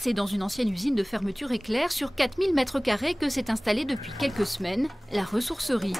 C'est dans une ancienne usine de fermeture éclair sur 4000 m2 que s'est installée depuis quelques semaines la ressourcerie.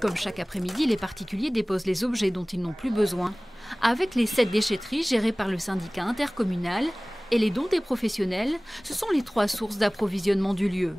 Comme chaque après-midi, les particuliers déposent les objets dont ils n'ont plus besoin. Avec les sept déchetteries gérées par le syndicat intercommunal et les dons des professionnels, ce sont les trois sources d'approvisionnement du lieu.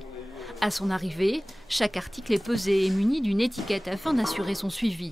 À son arrivée, chaque article est pesé et muni d'une étiquette afin d'assurer son suivi.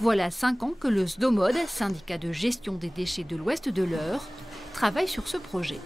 Voilà cinq ans que le SDOMOD, syndicat de gestion des déchets de l'ouest de l'Eure, travaille sur ce projet.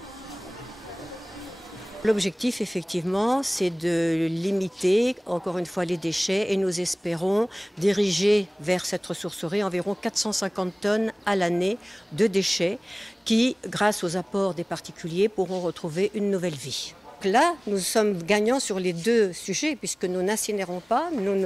L'objectif, effectivement, c'est de limiter, encore une fois, les déchets et nous espérons diriger vers cette ressourcerie environ 450 tonnes à l'année de déchets qui, grâce aux apports des particuliers, pourront retrouver une nouvelle vie. Là, nous sommes gagnants sur les deux sujets puisque nous n'incinérons pas, nous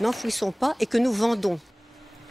n'enfouissons pas et que nous vendons.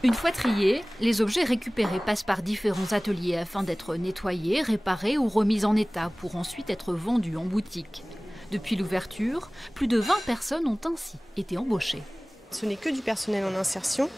Une fois triés, les objets récupérés passent par différents ateliers afin d'être nettoyés, réparés ou remis en état pour ensuite être vendus en boutique. Depuis l'ouverture, plus de 20 personnes ont ainsi été embauchées. Ce n'est que du personnel en insertion,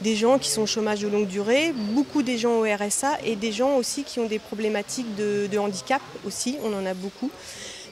des gens qui sont au chômage de longue durée, beaucoup des gens au RSA et des gens aussi qui ont des problématiques de, handicap aussi, on en a beaucoup.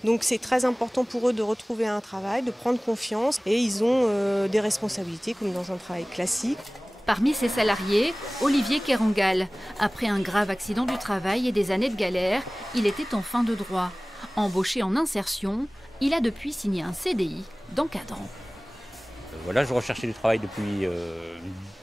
Donc c'est très important pour eux de retrouver un travail, de prendre confiance et ils ont euh, des responsabilités comme dans un travail classique. Parmi ses salariés, Olivier Kerangal. Après un grave accident du travail et des années de galère, il était en fin de droit. Embauché en insertion, il a depuis signé un CDI d'encadrant. Euh, voilà, je recherchais du travail depuis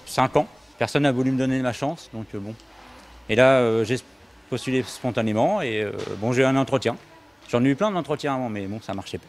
5 euh, ans. Personne n'a voulu me donner ma chance, donc euh, bon. Et là, j'ai postulé spontanément et bon, j'ai eu un entretien. J'en ai eu plein d'entretiens avant, mais bon, ça marchait pas.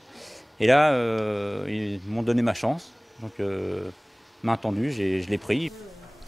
Et là, ils m'ont donné ma chance, donc main tendue, je l'ai pris.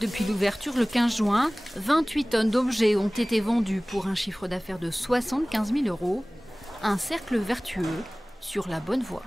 Depuis l'ouverture le 15 juin, 28 tonnes d'objets ont été vendus pour un chiffre d'affaires de 75 000 euros. Un cercle vertueux sur la bonne voie.